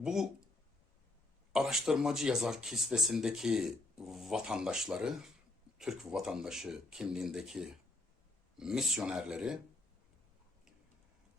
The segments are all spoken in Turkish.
Bu araştırmacı yazar kisvesindeki vatandaşları, Türk vatandaşı kimliğindeki misyonerleri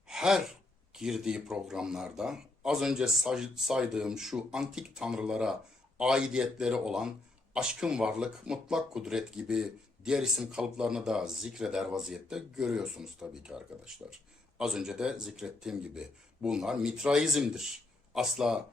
her girdiği programlarda az önce say- saydığım şu antik tanrılara aidiyetleri olan aşkın varlık, mutlak kudret gibi diğer isim kalıplarını da zikreder vaziyette görüyorsunuz tabii ki arkadaşlar. Az önce de zikrettiğim gibi bunlar mitraizmdir. Asla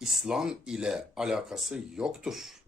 İslam ile alakası yoktur.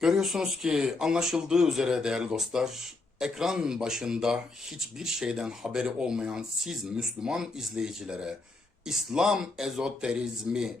Görüyorsunuz ki anlaşıldığı üzere değerli dostlar, ekran başında hiçbir şeyden haberi olmayan siz Müslüman izleyicilere İslam ezoterizmi,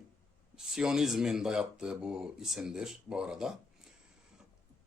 Siyonizmin dayattığı bu isimdir bu arada.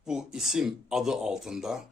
Bu isim adı altında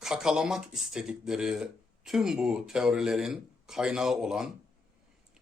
kakalamak istedikleri tüm bu teorilerin kaynağı olan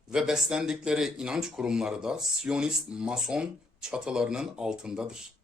ve beslendikleri inanç kurumları da Siyonist Mason çatılarının altındadır.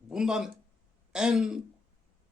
Bundan en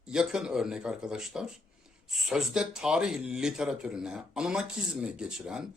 yakın örnek arkadaşlar, sözde tarih literatürüne Anunnakizmi geçiren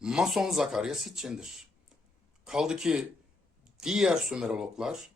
Mason Zakarya Sitchin'dir. Kaldı ki diğer Sümerologlar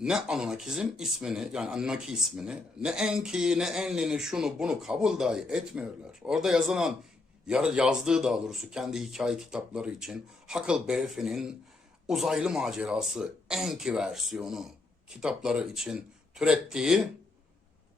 ne Anunnakizm ismini yani Anunnaki ismini ne Enki ne Enlil'i şunu bunu kabul dahi etmiyorlar. Orada yazılan yazdığı daha doğrusu kendi hikaye kitapları için Huckleberry'nin uzaylı macerası Enki versiyonu kitapları için türettiği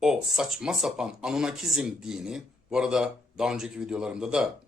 o saçma sapan Anunnakizm dini bu arada daha önceki videolarımda da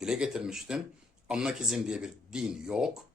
dile getirmiştim. Anunnakizm diye bir din yok.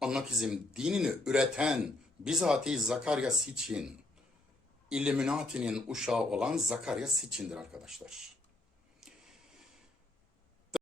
Anunnakizm dinini üreten bizatihi Zakarya Sitchin, Illuminati'nin uşağı olan Zakarya Sitchin'dir arkadaşlar.